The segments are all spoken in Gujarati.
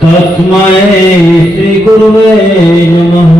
तस्मै श्रीगुरुवे नमः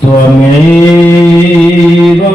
त्वमेव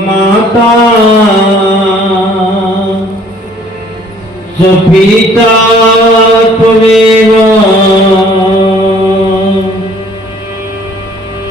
माता सुपीता त्वमेव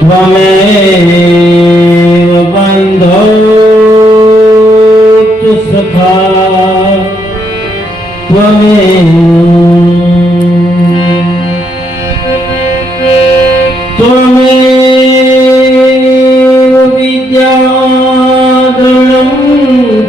त्वमेव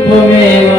त्वमेव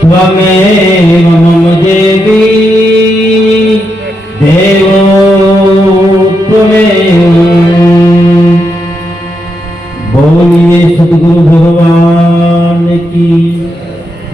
त्वमेव मम देवी देवो त्वमेव बोलिए सदगुरु भगवान की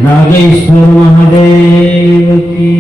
नागेश्वर महादेव की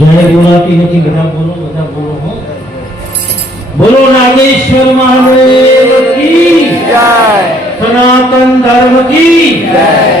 जय गुलाटी की बता बोलो बता बोलो बोलो नागेश्वर महादेव સનાતન ધર્મ કી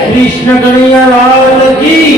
કૃષ્ણ કનૈયા લાલ કી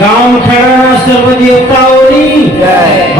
ગામ ખેડાના સર્વ દેવતાઓની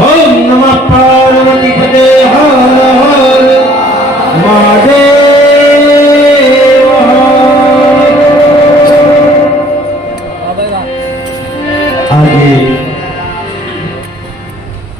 ઓમ નમઃ પાર્વતી પદે હર હર. મહાદેવ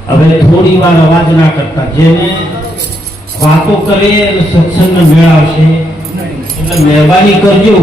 હવે થોડી વાર અવાજ ના કરતા જેને વાતો કરે સત્સંગ મેળવશે મહેરબાની કરજો.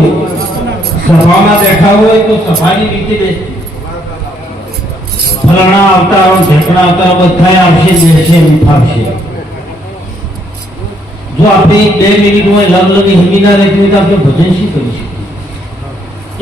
સભામાં બેઠા હોય તો સભાની રીતે બેસજો. ફલાણા અવતારો ઢેકણા અવતારો બધા આવશે બેસે એમ ફાવશે. જો આપણે એક બે મિનિટ હોય લગ લગી હમી ના રહેતી હોય તો આપણે ભજન શું કરીશું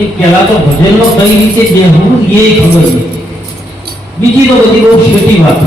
એક પહેલા તો ભજનનો કઈ રીતે બેહવું એ ખબર નથી બીજી તો બધી બહુ છેટી વાતો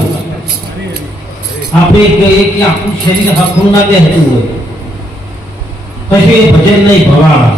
આપણે કહીએ કે આખું શરીર હકનું ના બેસતું હોય. એ ભજન નહીં ભવાવા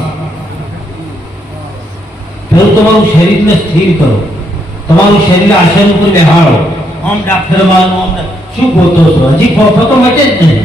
પેલું તમારું શરીરને સ્થિર કરો. તમારું શરીર આસન ઉપર બેહાડો. આમ ડાક્ટર માનો શું ગોતો છો? હજી ફોફો તો મચે જ નહીં.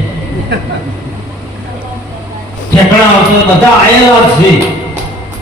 ઠેકણા આવશે બધા આયેલા છે.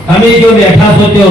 તમે જો બેઠા છો તેઓ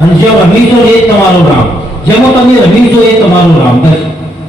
અને જો રમી છો એ તમારું રામ જેમાં તમે રમી છો એ તમારું રામ બસ.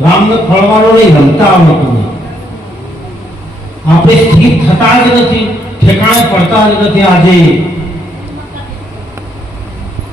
રામને ફળવાનો નહીં રમતા આવડતું. આપણે સ્થિત થતા જ નથી, ઠેકાણે પડતા જ નથી આજે.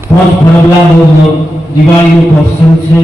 પાંચ પરબલા રોજનો દિવાળીનું પ્રસંગ છે.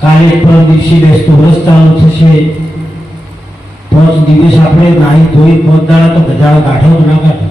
કાલે પરમ દિવસે બેસતું વર્ષ ચાલુ થશે. પાંચ દિવસ આપણે નાહી ધોઈ દાડા તો ગજાળ કાઢો ના કાઢો?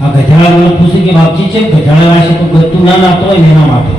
આ ગજાળા પૂછે કે બાપજી છે ગજાળા રાશે તો બધું ના નાતો હોય એના માટે.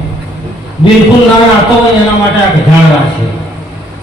બિલકુલ ના નાતો હોય એના માટે આ ગજાળા રાશે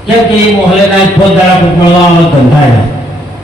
કેમ કે એ મોહલે ના પાંચ દાડા પર પડવા આવે ગંધાયા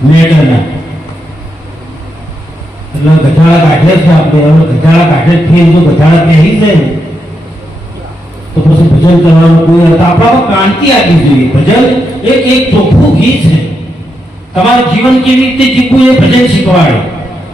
મેટરના એટલે ગજાળા કાઢે છે આપણે હવે ગજાળા કાઢે જ ફેર જો ગજાળા પહેરી ને તો પછી ભજન કરવાનું કોઈ અર્થ આપણામાં ક્રાંતિ આવી જોઈએ ભજન એક એક ચોખ્ખું ગીત છે તમારું જીવન કેવી રીતે જીવવું એ ભજન શીખવાડે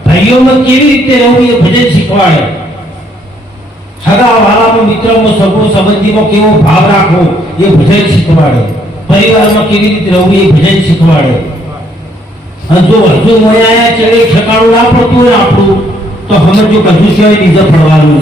ભાઈઓમાં કેવી રીતે રહેવું એ ભજન શીખવાડે સગા વાલામાં મિત્રોમાં સગો સંબંધીમાં કેવો ભાવ રાખવો એ ભજન શીખવાડે પરિવારમાં કેવી રીતે રહેવું એ ભજન શીખવાડે. અને જો હજુ મોયા ચડે ઠકાણું ના પડતું હોય આપણું તો સમજો કે હજુ સિવાય બીજે ફરવાનું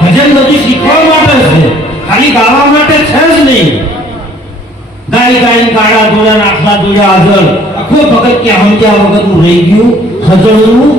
ભજન બધું શીખવા માટે છે. ખાલી ગાવા માટે છે જ નહીં. ગાઈ ગાઈ કાળા ધોળા નાખલા ધોળા આગળ આખો ભગત કે સમજ્યા વગરનું રહી ગયું? ખજણનું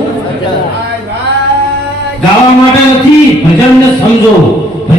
ગાવા માટે નથી ભજનને સમજો.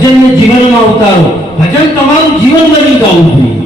ભજનને જીવનમાં ઉતારો. ભજન તમારું જીવન બની ગાવું જોઈએ.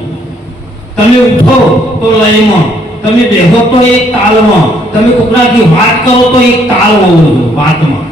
તમે ઉઠો તો લયમાં, તમે બેહો તો એક તાલમાં, તમે કુકરાથી વાત કરો તો એક તાલ હોવો વાતમાં.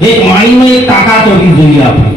એક વાણીમાં એક તાકાત હોવી જોઈએ આપણે.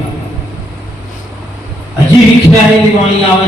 હજી વિખ્યાયેલી વાણી આવે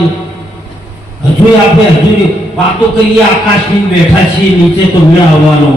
હજુ આપણે હજુ વાતો કરીએ, આકાશની બેઠા છીએ, નીચે તો મેળ આવવાનો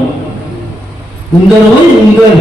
ઉંદર હોય ઉંદર,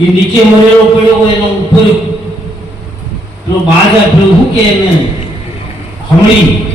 એ નીચે મરેલો પડ્યો હોય, એનો ઉપર પેલો બાજા પેલો શું કે એને? હમણી.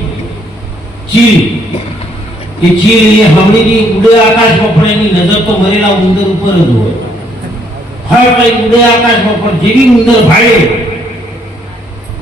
ચીલ. એ ચીલ એ હમણીની ઉડે આકાશમાં પણ એની નજર તો મરેલા ઉંદર ઉપર જ હોય. હર કઈ ઉડે આકાશમાં પણ જેવી ઉંદર ભાડે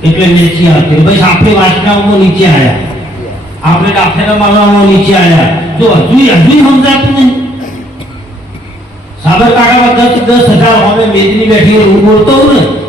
એટલે નીચે આવતી ભાઈ, આપણે વાસણાઓમાં નીચે આવ્યા આપણે ડાફેરા મારવામાં નીચે આવ્યા જો હજુ હજુ સમજાતું નહીં. સાબરકાંઠામાં દસ દસ હજાર હવે મેદની બેઠી હું બોલતો હું ને.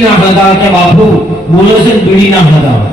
તો એક બીડી ના લગાવે કે બાપુ બોલે છે ને બીડી ના લગાવે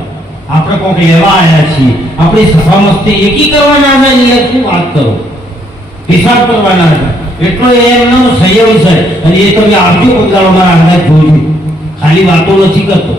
આપણે કોક લેવા આવ્યા છીએ. આપણી સભા મસ્તી એકી કરવાના હતા એ શું વાત કરો? હિસાબ કરવાના હતા એટલો એમનો સંયમ છે, અને એ તમે આવજો બદલાવ મારા અંદાજ જોજો ખાલી વાતો નથી કરતો.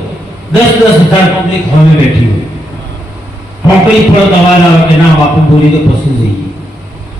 દસ દસ હજાર પબ્લિક હવે બેઠી હોય. ચોકડી ફળ દવા લાવે કે ના, બાપુ બોલી તો પસંદ જઈએ.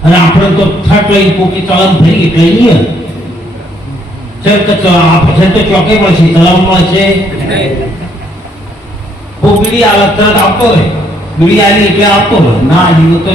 અને આપણે તો થટ લઈ કોકી તળમ ભરી એટલે નહીં તો ના આવી તો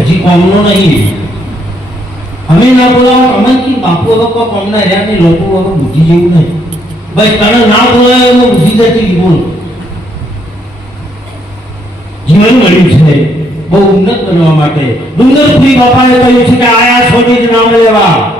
હજી કોમનો બોલ જીવન છે. બહુ ઉન્નત બનવા માટે. ડુંગરપુરી બાપાએ કહ્યું છે કે આયા છોડી જ નામ લેવા.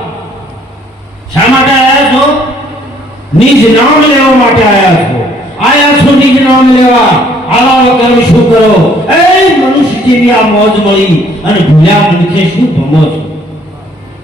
શા માટે છો? નિજ નામ લેવા માટે આયા છો. આયા છો નિજ નામ લેવા. આવા વગર શું કરો? એ મનુષ્યજીની આ મોજ મળી અને ભૂલ્યા મનુષ્ય શું ભમો છો?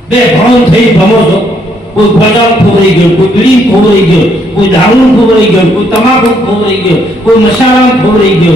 બે ભણ થઈ ભમો છો. કોઈ બદામ ખોવરાઈ ગયો, કોઈ બીડી ખોવરાઈ ગયો, કોઈ દારૂ ખોવરાઈ ગયો, કોઈ તમાકુ ખોવરાઈ ગયો, કોઈ મસાલા ખોવરાઈ ગયો.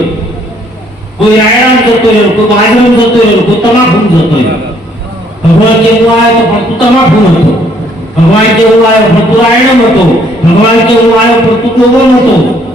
કોઈ આયરામ જતો રહ્યો, કોઈ બાજરામ જતો રહ્યો, કોઈ તમાકુ જતો રહ્યો. ભગવાન કે હું આવ્યો તો પણ તું તમાકુ હતો. ભગવાન કે હું આવ્યો પણ તું આયરામ હતો. ભગવાન કે હું આવ્યો પણ તું ડોબમ હતો.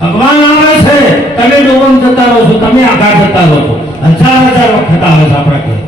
ભગવાન આવે છે, તમે ડોબમ જતા રહો છો, તમે આઘાત જતા રહો છો. હજાર હજાર વખત આવે છે આપણા ઘરે.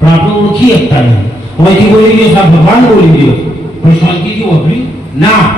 પણ આપણે ઓળખી શકતા નહીં અહીંથી બોલી ગયો સાહેબ ભગવાન બોલી ગયો. પણ શાંતિથી વપરી? ના.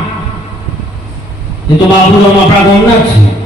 એ તો બાબુરામ આપણા ગામના જ છે.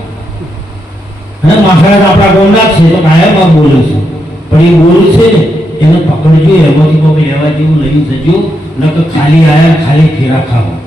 હે, મહારાજ આપણા ગામના જ છે તો કાયમ બોલે છે. પણ એ બોલ છે ને એને પકડજો એમાંથી કોઈ લેવા જેવું લઈ જજો નકર ખાલી આયા ખાલી ફેરા ખાવા.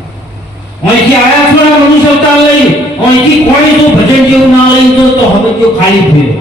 અહીંથી આયા છો ને મનુષ્ય અવતાર લઈ, અહીંથી કોઈ જો ભજન જેવું ના લઈ તો તો હવે જો ખાલી ફેરો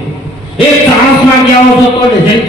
એક ચાણસમાં ગયા હો તો ડઝન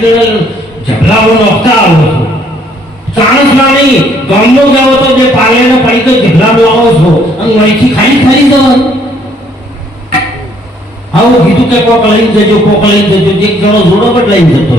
જબલાઓ નોખતા આવો છો. ચાણસમાં નહીં ગામનો ગયો તો જે પાલેને પડી તો ઝબલાવો આવો છો. અને અહીંથી ખાલી ખાલી જવાનું. આવું કીધું કે કોક લઈને જજો, કોક લઈને જજો, એક જણો જોડો પણ લઈને જતો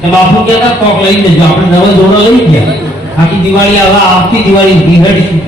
કે બાપુ કહેતા કોક લઈ જજો આપણે નવો જોડો લઈ ગયા. આખી દિવાળી હવે આવતી દિવાળી બિહડશું.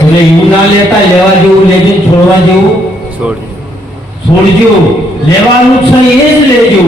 એટલે એવું ના લેતા લેવા જેવું લેજો છોડવા જેવું. છોડજો. લેવાનું છે એ જ લેજો.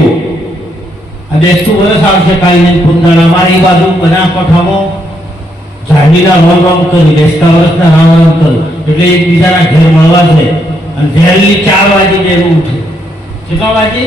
આ બેસતું વર્ષ આવશે કાંઈ નહીં કુંદણ અમારી બાજુ બના કોઠામાં. જાહેરના રોમ રોમ કરી બેસતા વર્ષના રામ રામ કરી. એટલે એકબીજાના ઘેર મળવા છે અને વહેલી ચાર વાગે જેવું ઉઠે. કેટલા વાગે?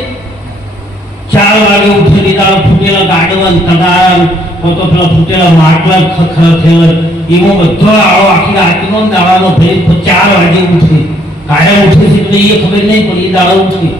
ચાર વાગે ઉઠી દીધા, ફૂટેલા ગાડવન કદાર તો પેલા ફૂટેલા માટલા ખખર થયેલા. એમાં બધો આવો, આખી રાતનો ને દાડાનો ભેદ ચાર વાગે ઉઠી. કાયા ઉઠે છે એટલે એ ખબર નહીં પડી દાડો ઉઠી.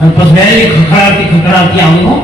અને પછી વહેલી ખખડાતી ખખડાતી આવું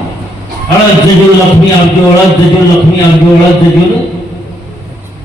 અળદ જજો લક્ષ્મી આવજો અળદ જજો લક્ષ્મી આવજો અળદ જજો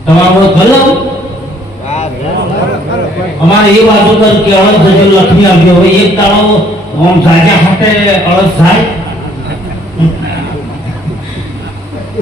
તમારો ખરો અમારે એ બાજુ પર કે અડદ જજો લખી આવજો હોય એક તાળો આમ સાજા હાટે અડદ થાય.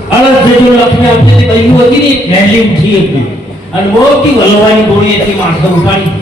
અડદ જજો લખી આવ્યો તે કહ્યું હતી ને વહેલી ઉઠી હતી અને મોટી વલવાની ગોળી હતી માથે ઉપાડી.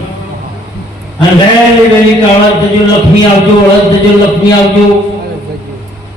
અને વહેલી વહેલી કે અડદ જજો લક્ષ્મી આવજો અડદ જજો લક્ષ્મી આવજો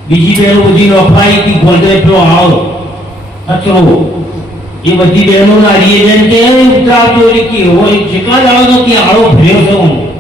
બીજી બહેનો બધી નફાઈ કે ગોદરે પેલો આવો કચરો એ બધી બહેનો ના રિએજન્ટ કે, "એ ઉતરાવજો એટલે કે, હોય, જેટલા દાડો ત્યાં આળો ભર્યો છે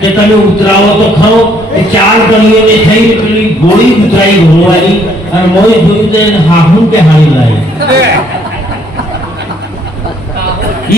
કે તમે ઉતરાવો તો ખરો એ ચાર ગલીઓને થઈ, પેલી ગોળી ઉતરાઈ ઘોડવાની અને મોય જોયું તો એને હાહું કે હારી લાવી.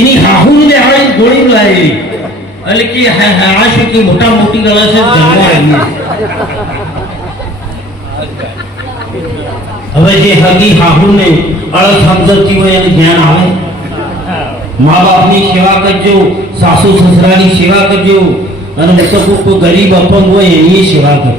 એની હાહું ને હારી ગોળી લાવી. એટલે કે આ શું કે મોટા મોટી ગળા છે જમવા આવી. હવે જે હગી હાહુને અળગ સમજતી હોય એને ધ્યાન આવે. મા બાપની સેવા કરજો, સાસુ સસરાની સેવા કરજો, અને મુતકો કોઈ ગરીબ, અપંગ હોય એની સેવા કરજો.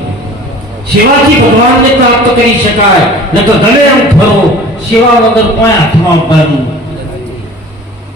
સેવાથી ભગવાનને પ્રાપ્ત કરી શકાય, નકર ગલે એમ ફરો, સેવા વગર કોઈ હાથમાં આપવાનું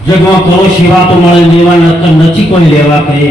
જગમાં કરો, સેવા તો મળે લેવા, નકર નથી કોઈ લેવા કહે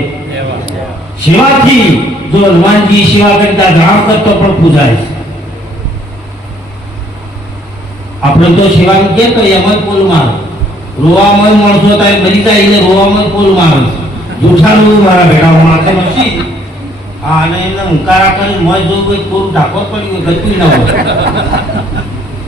સેવાથી જો હનુમાનજી સેવા કરતા ગ્રામ કરતો પણ પૂજાય છે. આપણે તો સેવા કે તો એમ પોલ મારો. રોવામાં માણસો બની જાય એટલે રોવામાં પોલ મારે. જૂઠાનું મારા ભેડા માથે નથી આ અને એમને હુંકારા કરી મોય જો કોઈ પૂરું ઢાકો પડ્યું ગતું ના હોય.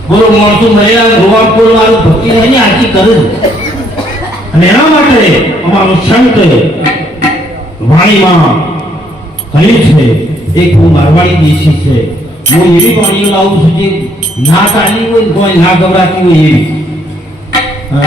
બોલો, માણસો મરેલા રોવા પોલ મારું, ભક્તિ નહીં આખી કરે અને એના માટે અમારો સંત વાણીમાં કહ્યું છે, એક હું મારવાડી દેશી છે. હું એવી વાણીઓ લાવું છું જે ના ચાલી હોય કોઈ ના ગભરાતી હોય એવી.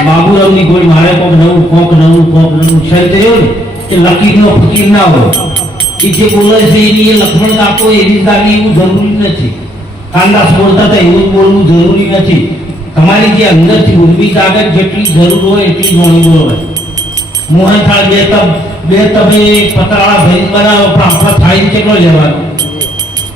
બાબુરાવની કોઈ મારે કોક નવું કોક નવું કોક નવું રહ્યો ને કે લકીરનો ફકીર ના હોય. એ જે બોલે છે એની એ લખમણ આપો એવી જ એવું જરૂરી નથી. કાનદાસ બોલતા હતા એવું બોલવું જરૂરી નથી. તમારી જે અંદરથી ઉર્મી તાકાત જેટલી જરૂર હોય એટલી જ વાણી બોલવાય મોહન થાળ બે તબ, બે તબે પતરાળા ભરી બનાવો આપણા થાળી કેટલો લેવાનો?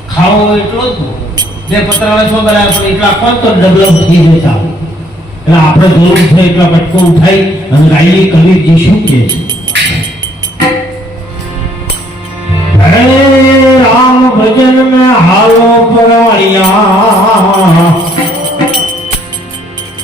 ખાવો એટલો જ બે પતરાળા છો બનાવ્યા પણ એટલા પણ તો ડબલ થઈ જતા એટલે આપણે જરૂર છે એટલા પટકો ઉઠાઈ અને રાયલી કવિજી શું કહે રામ ભજન મે હાલો પરાણિયા.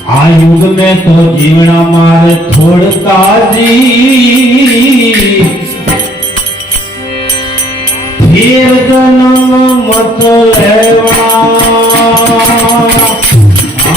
આ યુગ મેં તો જીવણા મારે થોડકા જી. મત લેવા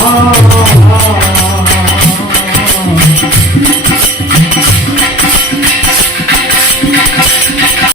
આ